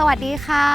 สวัสดีค่ะ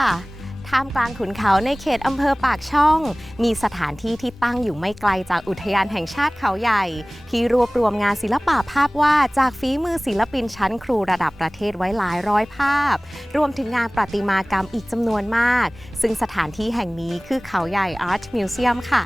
ท่ามกลางขุนเขาในเขตอำเภอปากช่อง มีสถานที่ที่ตั้งอยู่ไม่ไกลจากอุทยานแห่งชาติเขาใหญ่ ที่รวบรวมงานศิลปะภาพวาดจากฝีมือศิลปินชั้นครูระดับประเทศไว้หลายร้อยภาพ รวมถึงงานประติมากรรมอีกจำนวนมาก ซึ่งสถานที่แห่งนี้คือเขาใหญ่ Art Museum ค่ะ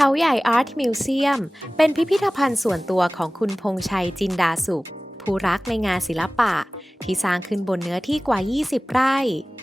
เขาใหญ่ Art Museum เป็นพิพิธภัณฑ์ส่วนตัวของคุณพงชัยจินดาสุข ผู้รักในงานศิลปะ ที่สร้างขึ้นบนเนื้อที่กว่า 20 ไร่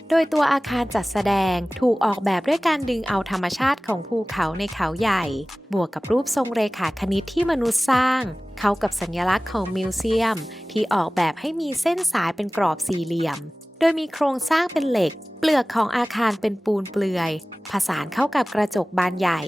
โดยตัวอาคารจัดแสดงถูกออกแบบด้วยการดึงเอาธรรมชาติของภูเขาในเขาใหญ่ บวกกับรูปทรงเรขาคณิตที่มนุษย์สร้าง เข้ากับสัญลักษณ์ของมิวเซียม ที่ออกแบบให้มีเส้นสายเป็นกรอบสี่เหลี่ยมโดยมีโครงสร้างเป็นเหล็ก เปลือกของอาคารเป็นปูนเปลือย ผสานเข้ากับกระจกบานใหญ่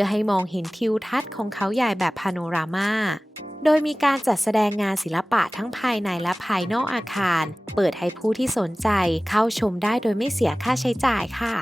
พื่อให้มองเห็นทิวทัศน์ของเขาใหญ่แบบพาโนรามา โดยมีการจัดแสดงงานศิลปะทั้งภายในและภายนอกอาคาร เปิดให้ผู้ที่สนใจเข้าชมได้โดยไม่เสียค่าใช้จ่ายค่ะ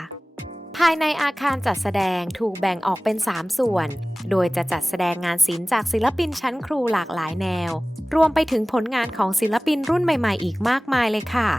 ภายในอาคารจัดแสดงถูกแบ่งออกเป็น 3 ส่วน โดยจะจัดแสดงงานศิลป์จากศิลปินชั้นครูหลากหลายแนว รวมไปถึงผลงานของศิลปินรุ่นใหม่ ๆ อีกมากมายเลยค่ะ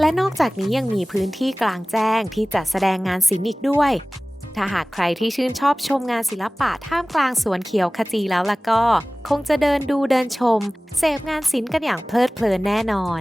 และนอกจากนี้ยังมีพื้นที่กลางแจ้งที่จัดแสดงงานศิลป์อีกด้วย ถ้าหากใครที่ชื่นชอบชมงานศิลปะท่ามกลางสวนเขียวขจีแล้วล่ะก็ คงจะเดินดูเดินชม เสพงานศิลป์กันอย่างเพลิดเพลินแน่นอน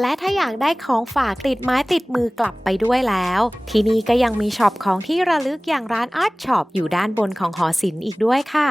และถ้าอยากได้ของฝากติดไม้ติดมือกลับไปด้วยแล้ว ที่นี่ก็ยังมีช็อปของที่ระลึกอย่างร้าน Art Shop อยู่ด้านบนของหอศิลป์อีกด้วยค่ะ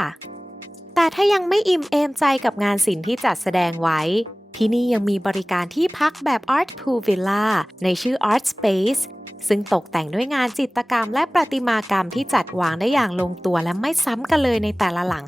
แต่ถ้ายังไม่อิ่มเอมใจกับงานศิลป์ที่จัดแสดงไว้ ที่นี่ยังมีบริการที่พักแบบ Art Pool Villa ในชื่อ Art Space ซึ่งตกแต่งด้วยงานจิตรกรรมและประติมากรรมที่จัดวางได้อย่างลงตัวและไม่ซ้ำกันเลยในแต่ละหลัง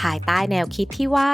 ภายใต้แนวคิดที่ว่า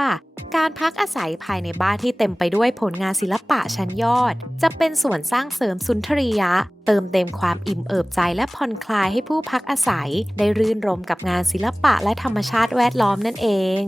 การพักอาศัยภายในบ้านที่เต็มไปด้วยผลงานศิลปะชั้นยอด จะเป็นส่วนสร้างเสริมสุนทรียะ เติมเต็มความอิ่มเอิบใจและผ่อนคลายให้ผู้พักอาศัย ได้รื่นรมกับงานศิลปะและธรรมชาติแวดล้อมนั่นเอง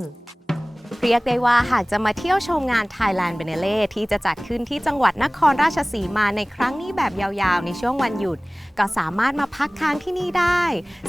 เรียกได้ว่าหากจะมาเที่ยวชมงาน Thailand b e n e l e ที่จะจัดขึ้นที่จังหวัดนครราชสีมาในครั้งนี้แบบยาวๆ ในช่วงวันหยุด ก็สามารถมาพักค้างที่นี่ได้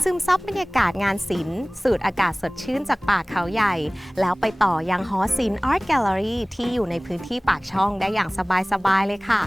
ซึมซับบรรยากาศงานศิลป์ สูดอากาศสดชื่นจากป่าเขาใหญ่ แล้วไปต่อยังหอศิลป์ Art Gallery ที่อยู่ในพื้นที่ปากช่องได้อย่างสบายๆเลยค่ะ